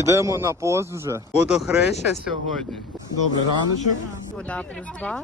Йдемо на пост вже. Водохреща сьогодні. Добрий раночок. Вода плюс два,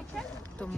тому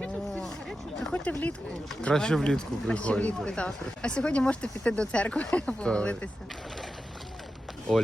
приходьте влітку. Краще влітку Краще приходьте. влітку, так. А сьогодні можете піти до церкви помолитися. Оль,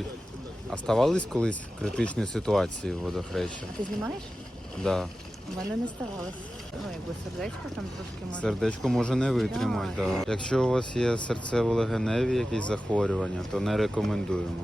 а ставались колись критичні ситуації в водохреща? А ти знімаєш? Да. У мене не ставалось. Ну, якби сердечко там трошки може. Сердечко може не витримати. Да. Якщо у вас є серцево-легеневі якісь захворювання, то не рекомендуємо.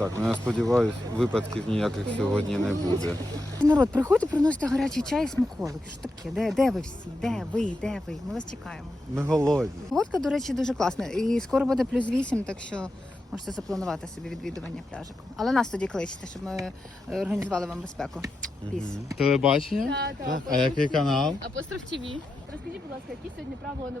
Так, ну я сподіваюся, випадків ніяких сьогодні не буде. Народ, приходьте, приносите гарячий чай і смаколики. Що таке? Де, де ви всі? Де ви? Де ви? Ми вас чекаємо. Ми голодні. Погодка, до речі, дуже класна. І скоро буде плюс 8, так що можете запланувати собі відвідування пляжику. Але нас тоді кличте, щоб ми е, організували вам безпеку. Піс. Телебачення? Так, так. А який канал? Апостроф ТВ. Розкажіть, будь ласка, які сьогодні правила на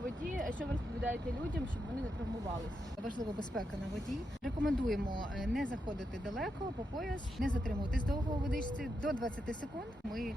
воді, що ви розповідаєте людям, щоб вони не травмувалися? Важлива безпека на воді. Рекомендуємо е, не заходити далеко по пояс, не затримуватись довго у водичці до 20 секунд. Ми е,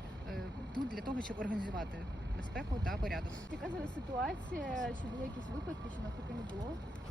тут для того, щоб організувати безпеку та порядок. Яка зараз ситуація, чи були якісь випадки, чи не було?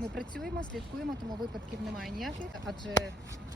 Ми працюємо, слідкуємо, тому випадків немає ніяких, адже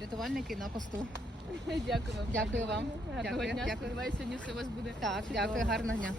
рятувальники на посту. Дякую вам. Дякую вам. Гарного Дякую, дня. дякую. Сподіваюся, сьогодні все у вас буде. Так, дякую, гарного дня.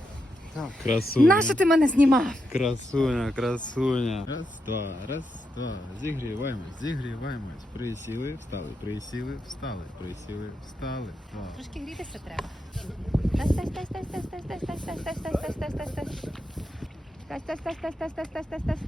Красуня. Нащо ти мене знімав? Красуня, красуня. Раз, два, раз, два. Зігріваємось, зігріваємось. Присіли, встали, присіли, встали, присіли, встали. Два. Трошки грітися треба. Тась, тась, тась, тась, тась, тась, тась, тась, тась, тась, тась, тась, тась, тась. Тась, тась, тась, тась, тась, тась, тась, тась, тась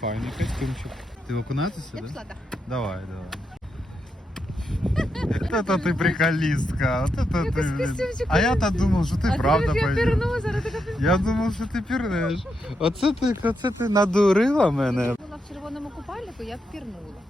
Файний костюмчик. Ти окунатися, Я да? пішла, так. Давай, давай. Вот это ты приколистка, вот это Я без ты. блин. костюмчика А я-то думал, что ты правда я пойдешь. пірну, зараз така Я думав, що ти пірнеш. Оце ти, оце ти надурила мене. була в червоному купальнику, я б пірнула.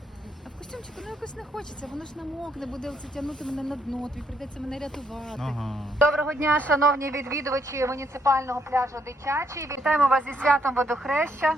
А в костюмчику ну якось не хочеться, воно ж намокне, буде оце тягнути мене на дно, тобі прийдеться мене рятувати. Ага. Доброго дня, шановні відвідувачі муніципального пляжу Дитячий. Вітаємо вас зі святом водохреща.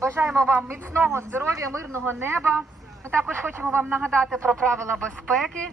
Бажаємо вам міцного здоров'я, мирного неба. Ми також хочемо вам нагадати про правила безпеки.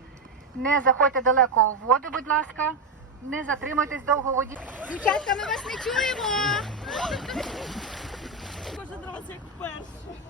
Не заходьте далеко у воду, будь ласка. Не затримуйтесь довго у воді. Дівчатка, ми вас не чуємо. Кожен раз як вперше.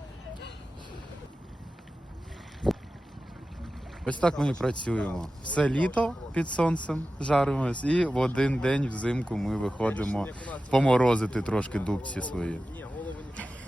Ось так ми і працюємо. Все літо під сонцем жаримось, і в один день взимку ми виходимо поморозити трошки дубці свої.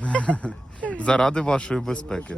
Заради вашої безпеки.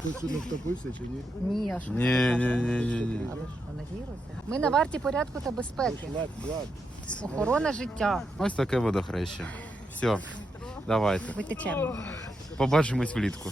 Ні, а що? Ні, ні, ні, ні, ні. Але ж вона гіруся. Ми на варті порядку та безпеки. Охорона життя. Ось таке водохреще. Все, давайте. Витечемо. Побачимось влітку.